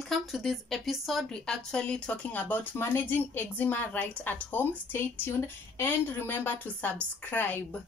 welcome to this episode. We're actually talking about managing eczema right at home. Stay tuned and remember to subscribe.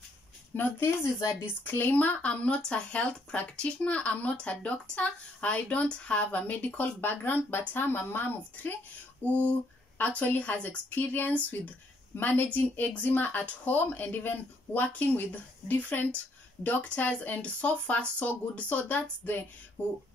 Now, this is a disclaimer. I'm not a health practitioner, I'm not a doctor, I don't have a medical background, but I'm a mom of three who actually has experience with managing eczema at home and even working with different doctors and so far so good. So that's the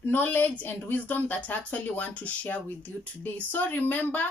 knowledge and wisdom that i actually want to share with you today. So remember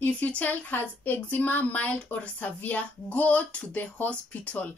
if your child has eczema mild or severe go to the hospital.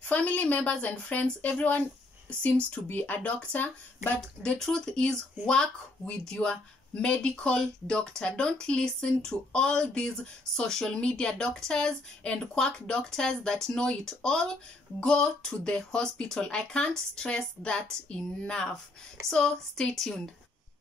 Family members and friends everyone seems to be a doctor but the truth is work with your medical doctor. Don't listen to all these social media doctors and quack doctors that know it all. Go to the hospital. I can't stress that enough. So stay tuned.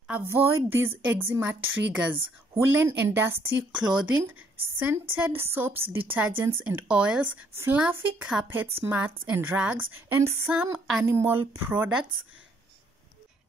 Avoid these eczema triggers woolen and dusty clothing, scented soaps, detergents, and oils, fluffy carpets, mats, and rugs, and some animal products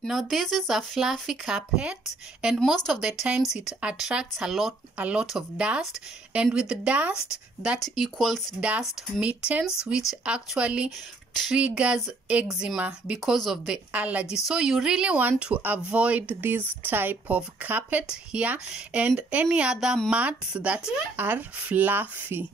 now this is a fluffy carpet and most of the times it attracts a lot a lot of dust. And with dust that equals dust mittens which actually triggers eczema because of the allergy. So you really want to avoid this type of carpet here and any other mats that are fluffy.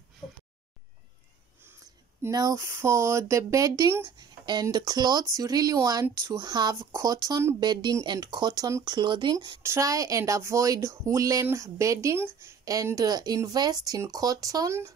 Now for the bedding and clothes you really want to have cotton bedding and cotton clothing. Try and avoid woolen bedding and uh, invest in cotton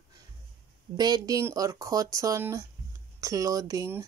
bedding or cotton clothing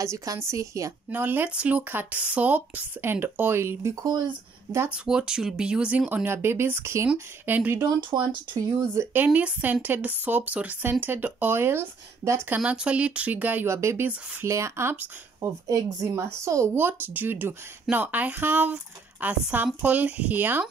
as you can see here. Now let's look at soaps and oil because that's what you'll be using on your baby's skin and we don't want to use any scented soaps or scented oils that can actually trigger your baby's flare ups of eczema. So what do you do? Now i have a sample here.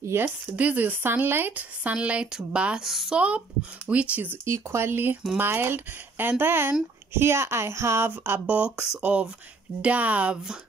Yes this is sunlight sunlight bar soap which is equally mild. And then here i have a box of dove.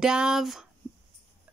Dove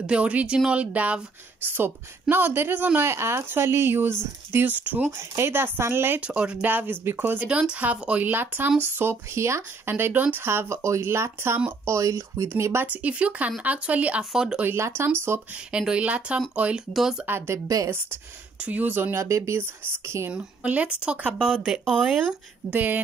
the original Dove soap. Now, the reason why I actually use these two, either Sunlight or Dove, is because I don't have Oilatum soap here and I don't have Oilatum oil with me. But if you can actually afford Oilatum soap and Oilatum oil, those are the best to use on your baby's skin. Let's talk about the oil, the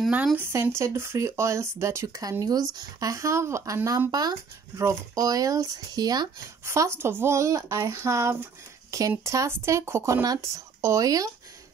non-scented free oils that you can use. I have a number of oils here. First of all, I have Kentaste coconut oil.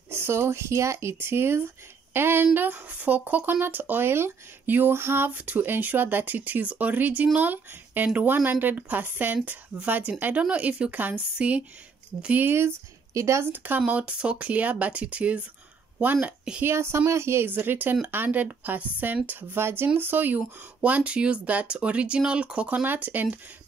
So here it is. And for coconut oil, you have to ensure that it is original and 100% virgin. I don't know if you can see these it doesn't come out so clear but it is one here somewhere here is written 100% virgin. So you want to use that original coconut and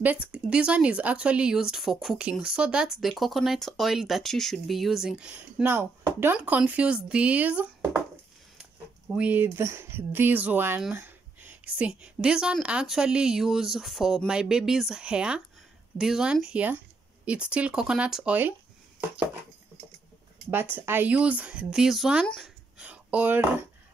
this one is actually used for cooking. So that's the coconut oil that you should be using. Now don't confuse these with this one. See this one actually use for my baby's hair. This one here it's still coconut oil but I use this one or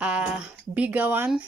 a bigger one.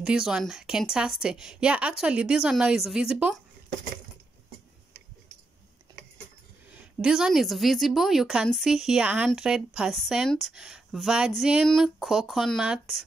This one Kentaste yeah actually this one now is visible. This one is visible. You can see here 100% virgin coconut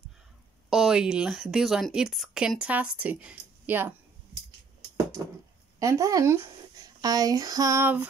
oil. This one it's Kentaste yeah. And then I have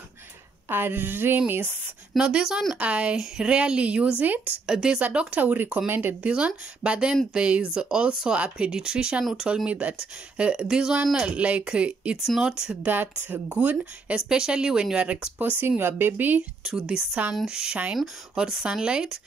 a Remis. Now this one I rarely use it. There's a doctor who recommended this one, but then there is also a pediatrician who told me that uh, this one like it's not that good, especially when you are exposing your baby to the sunshine or sunlight.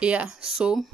Yeah, so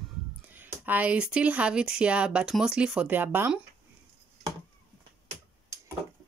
I still have it here, but mostly for their bum.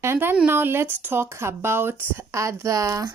And then now let's talk about other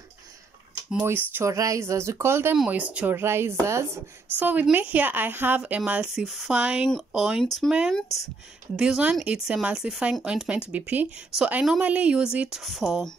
moisturizers. We call them moisturizers. So with me here i have emulsifying ointment. This one it's emulsifying ointment bp so i normally use it for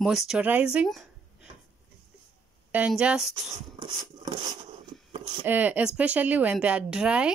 moisturizing and just uh, especially when they are dry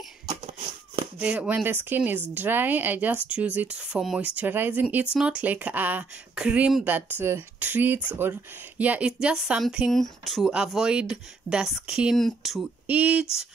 the when the skin is dry i just use it for moisturizing. It's not like a cream that uh, treats or yeah it's just something to avoid the skin to itch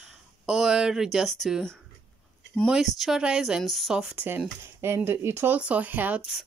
or just to moisturize and soften. And it also helps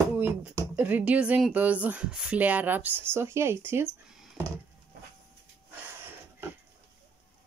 with reducing those flare ups so here it is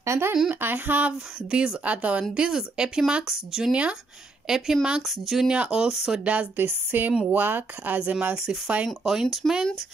and then i have this other one. This is epimax junior. Epimax junior also does the same work as emulsifying ointment.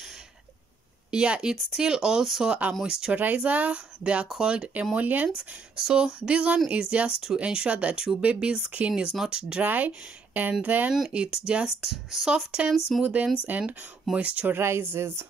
Yeah it's still also a moisturizer. They are called emollients. So this one is just to ensure that your baby's skin is not dry. And then it just softens smoothens and moisturizes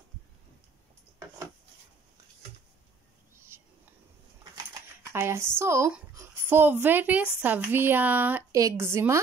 I so for very severe eczema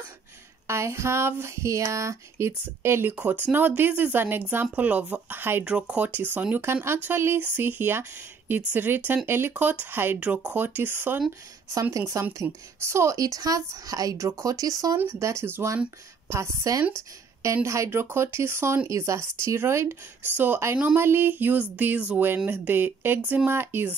I have here it's Ellicott. Now this is an example of hydrocortisone. You can actually see here it's written Ellicott hydrocortisone something something. So it has hydrocortisone that is 1% and hydrocortisone is a steroid. So I normally use this when the eczema is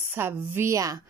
severe.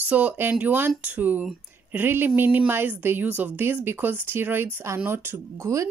So and you want to really minimize the use of this because steroids are not good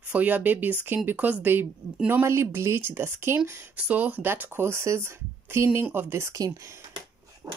for your baby's skin because they normally bleach the skin. So that causes thinning of the skin.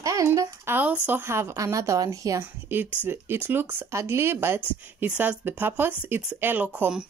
And i also have another one here. It it looks ugly but it serves the purpose. It's elocom.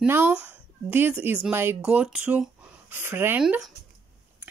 Now this is my go-to friend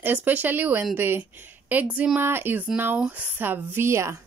especially when the eczema is now severe.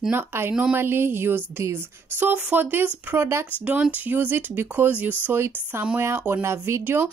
Now i normally use this so for this product don't use it because you saw it somewhere on a video.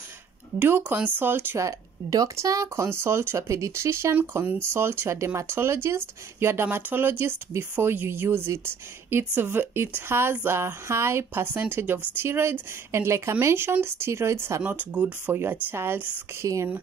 Do consult your doctor consult your pediatrician consult your dermatologist your dermatologist before you use it. It's it has a high percentage of steroids and like i mentioned steroids are not good for your child's skin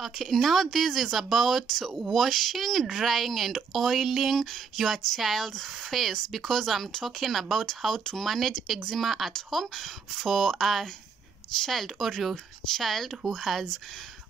Okay, now this is about washing, drying, and oiling your child's face because I'm talking about how to manage eczema at home for a child or your child who has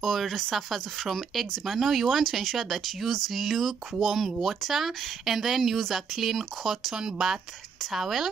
or suffers from eczema. Now you want to ensure that you use lukewarm water and then use a clean cotton bath towel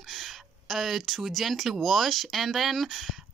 uh, to gently wash and then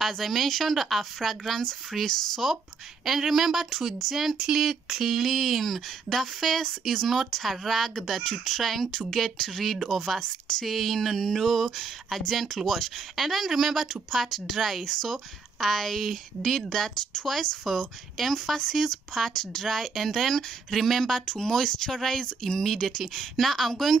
as i mentioned a fragrance free soap and remember to gently clean the face is not a rag that you're trying to get rid of a stain no a gentle wash and then remember to pat dry so I did that twice for emphasis, part dry, and then remember to moisturize immediately. Now I'm going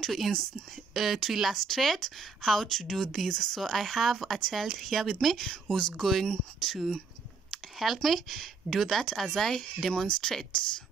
to uh, to illustrate how to do this. So I have a child here with me who's going to help me do that as I demonstrate.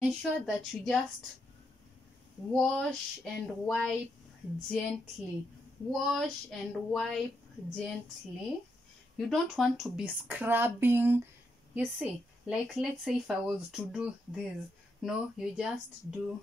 Ensure that you just wash and wipe gently. Wash and wipe gently you don't want to be scrubbing you see like let's say if i was to do this no you just do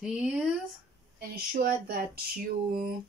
this ensure that you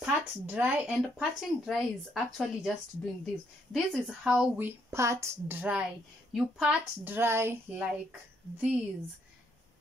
pat dry and parting dry is actually just doing this. This is how we part dry. You part dry like this.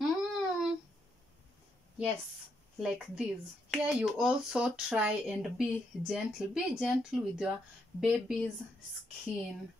Mm. yes like this. Here you also try and be gentle. Be gentle with your baby's skin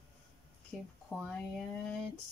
quiet.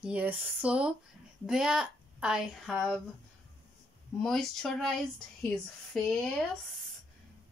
Yes so there i have moisturized his face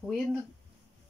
with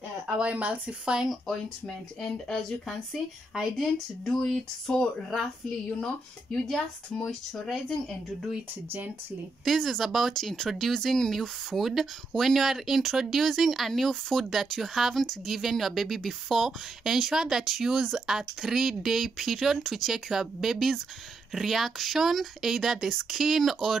uh, our emulsifying ointment. And as you can see i didn't do it so roughly you know. You just moisturizing and you do it gently. This is about introducing new food. When you are introducing a new food that you haven't given your baby before ensure that you use a three day period to check your baby's reaction either the skin or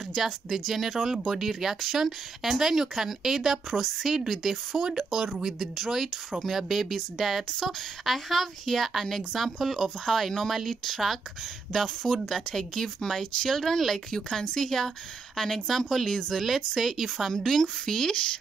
just the general body reaction. And then you can either proceed with the food or withdraw it from your baby's diet. So i have here an example of how i normally track the food that i give my children. Like you can see here an example is let's say if i'm doing fish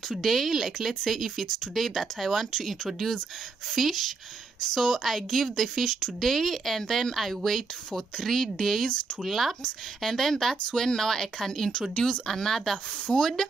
today like let's say if it's today that i want to introduce fish so i give the fish today and then i wait for three days to lapse. And then that's when now i can introduce another food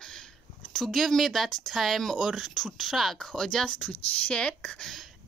to give me that time or to track or just to check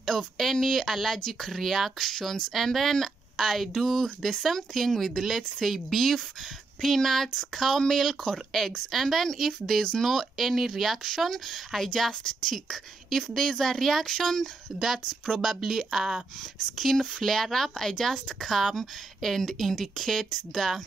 of any allergic reactions. And then i do the same thing with let's say beef peanuts cow milk or eggs. And then if there's no any reaction i just tick. If there's a reaction that's probably a skin flare up i just come and indicate the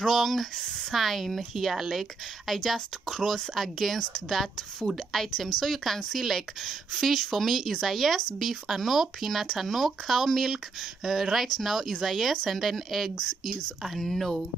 wrong sign here. Like i just cross against that food item. So you can see like fish for me is a yes beef a no peanut a no cow milk uh, right now is a yes and then eggs is a no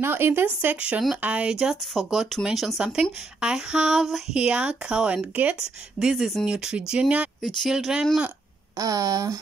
now in this section, I just forgot to mention something. I have here Cow and Gate. This is Neutrogena. Children uh,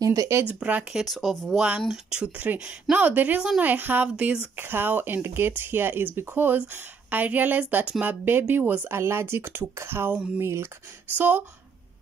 in the age bracket of 1 to 3. Now the reason I have this Cow and Gate here is because I realized that my baby was allergic to cow milk. So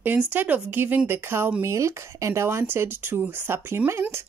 instead of giving the cow milk and I wanted to supplement,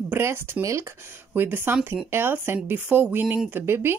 breast milk with something else and before weaning the baby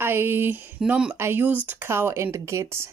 i nom i used cow and gate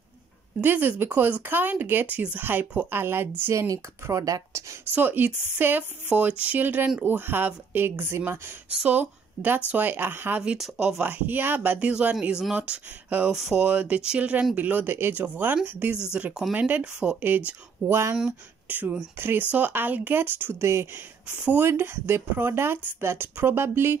this is because cow and gate is hypoallergenic product. So it's safe for children who have eczema. So that's why i have it over here but this one is not uh, for the children below the age of one. This is recommended for age one two three. So i'll get to the food the products that probably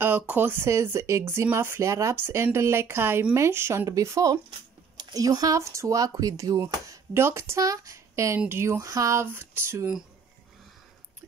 uh, causes eczema flare-ups. And like i mentioned before you have to work with your doctor and you have to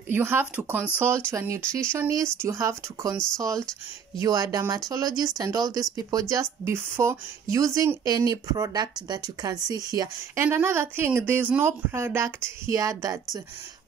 you have to consult your nutritionist you have to consult your dermatologist and all these people just before using any product that you can see here. And another thing there's no product here that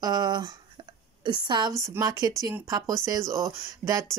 uh, serves marketing purposes or that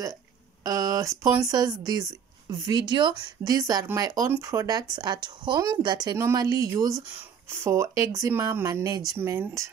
uh, sponsors this video. These are my own products at home that i normally use for eczema management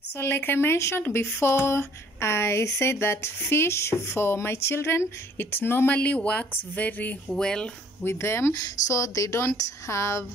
so, like I mentioned before, I said that fish for my children it normally works very well with them, so they don't have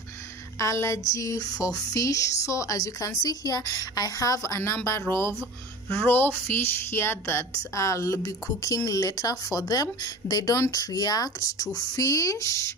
allergy for fish. So, as you can see here, I have a number of raw fish here that I'll be cooking later for them. They don't react to fish.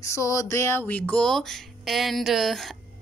So, there we go. And uh,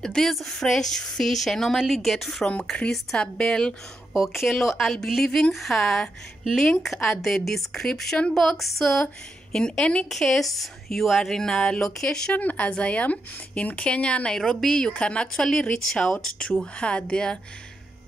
this fresh fish I normally get from Christabel Okelo. I'll be leaving her link at the description box. So in any case you are in a location as I am in Kenya, Nairobi, you can actually reach out to her. There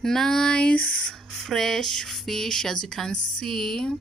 nice fresh fish as you can see.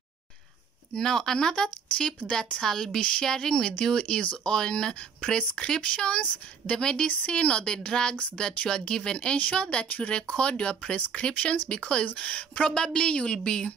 Now, another tip that I'll be sharing with you is on prescriptions, the medicine or the drugs that you are given. Ensure that you record your prescriptions because probably you'll be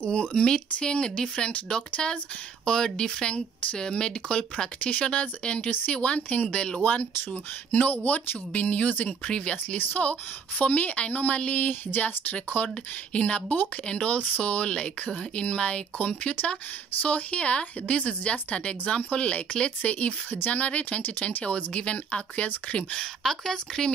meeting different doctors or different uh, medical practitioners and you see one thing they'll want to know what you've been using previously. So for me i normally just record in a book and also like uh, in my computer. So here this is just an example like let's say if january 2020 i was given aqueous cream. Aqueous cream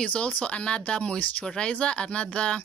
is also another moisturizer another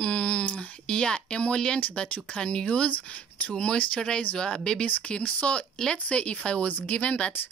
um, yeah emollient that you can use use to moisturize your baby skin. So let's say if i was given that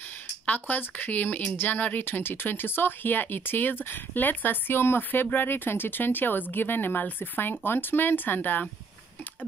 aqueous cream in january 2020 so here it is. Let's assume february 2020 i was given emulsifying ointment and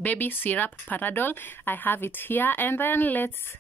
baby syrup panadol i have it here. And then let's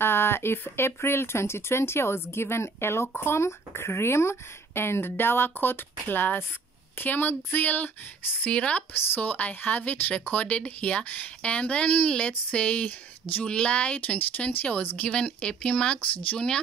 uh, if april 2020 i was given elocom cream and dawacot plus Chemoxil syrup so i have it recorded here. And then let's say july 2020 i was given epimax junior.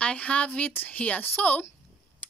I have it here. So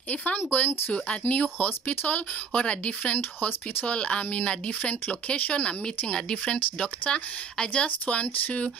if I'm going to a new hospital or a different hospital, I'm in a different location, I'm meeting a different doctor, I just want to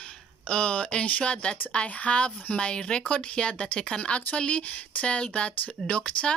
uh, ensure that I have my record here that I can actually tell that doctor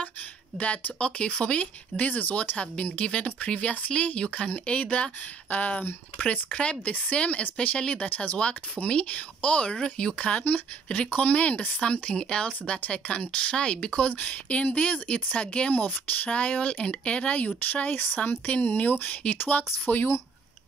that okay for me this is what have been given previously. You can either um, prescribe the same especially that has worked for me or you can recommend something else that i can try. Because in this it's a game of trial and error. You try something new it works for you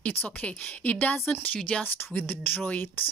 it's okay. It doesn't you just withdraw it.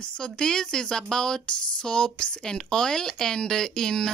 So this is about soaps and oil and in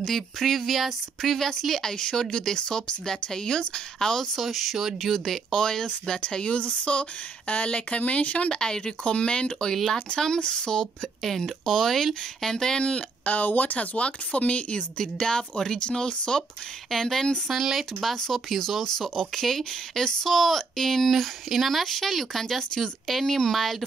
the previous previously i showed you the soaps that i use. I also showed you the oils that i use. So uh, like i mentioned i recommend oilatum soap and oil. And then uh, what has worked for me is the Dove original soap. And then sunlight bar soap is also okay. Uh, so in in a nutshell you can just use any mild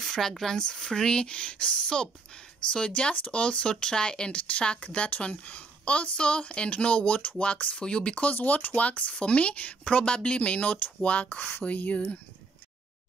fragrance free soap. So just also try and track that one also and know what works for you because what works for me probably may not work for you.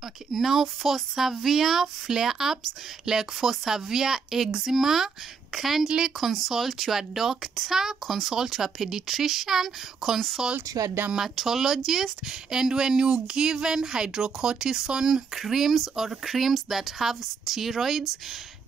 Okay now for severe flare-ups like for severe eczema kindly consult your doctor consult your pediatrician consult your dermatologist and when you given hydrocortisone creams or creams that have steroids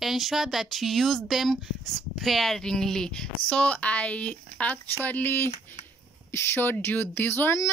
ensure that you use them sparingly so i actually showed you this one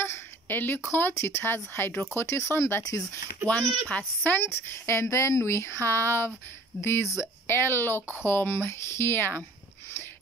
Ellicott. It has hydrocortisone that is 1%. And then we have this Elocom here.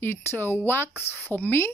It uh, works for me,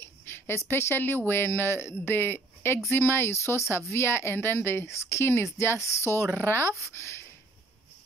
especially when uh, the eczema is so severe and then the skin is just so rough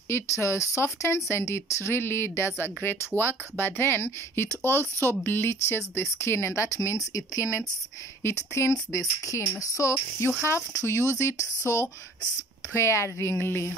it uh, softens and it really does a great work but then it also bleaches the skin and that means it thins it thins the skin. So you have to use it so sparingly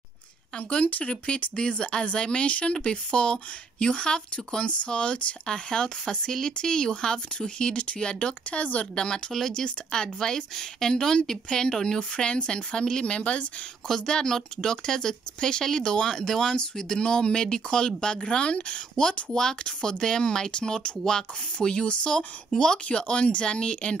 I'm going to repeat this as I mentioned before. You have to consult a health facility. You have to heed to your doctor's or dermatologist advice and don't depend on your friends and family members because they are not doctors, especially the, one, the ones with no medical background. What worked for them might not work for you. So walk your own journey and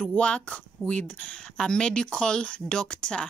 work with a medical doctor.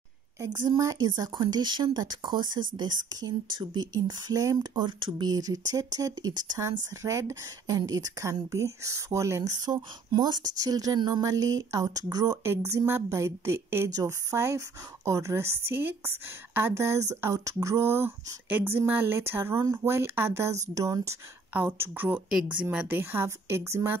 Eczema is a condition that causes the skin to be inflamed or to be irritated. It turns red and it can be swollen. So, most children normally outgrow eczema by the age of 5 or 6. Others outgrow eczema later on, while others don't outgrow eczema. They have eczema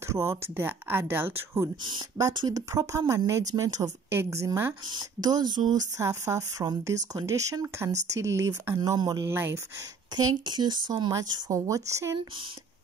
throughout their adulthood. But with proper management of eczema, those who suffer from this condition can still live a normal life. Thank you so much for watching.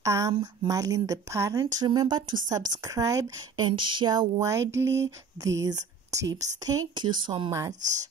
I'm Marlyne the parent. Remember to subscribe and share widely these tips. Thank you so much.